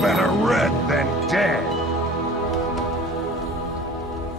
Better red than dead.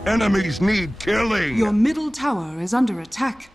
Enemies need killing. Your middle tower is under attack.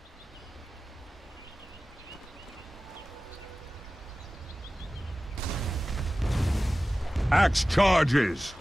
Axe charges.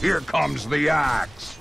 Here comes the axe.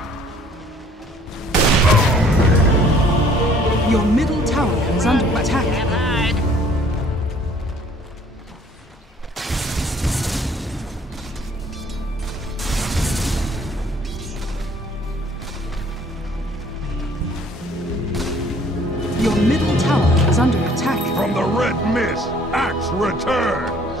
Your middle tower is under attack. From the red mist, Axe returns.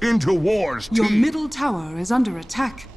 Into war's Your teeth. middle tower is under attack.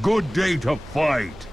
Good day to fight.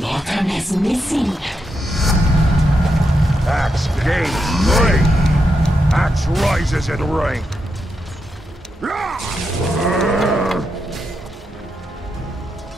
Bottom is missing. Axe gains rank. Axe rises in rank.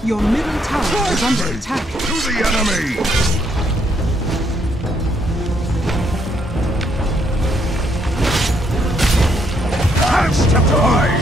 Your middle tower is under attack. To the enemy! Axe to die!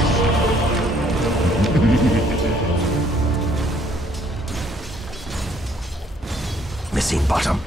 Missing bottom.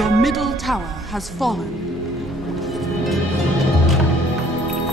Your middle tower has fallen.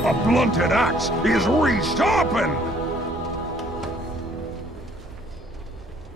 A blunted axe is resharpened!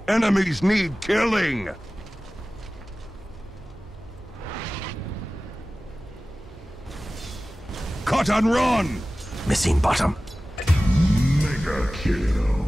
Enemies need killing! Cut and run! Missing bottom. Mega kill.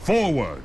Forward.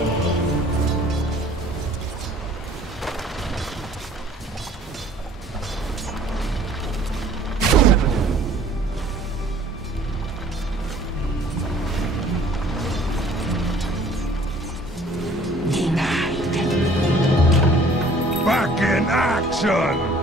In action!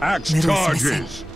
Axe Middle's charges. missing.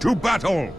To battle!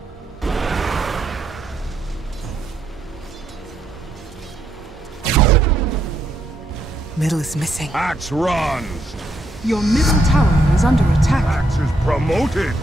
Middle is missing. Axe runs! Your middle tower is under attack. Axe is promoted!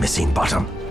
Missing bottom.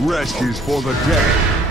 Rest is for the dead.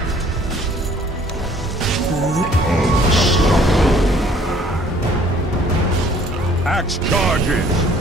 Axe charges!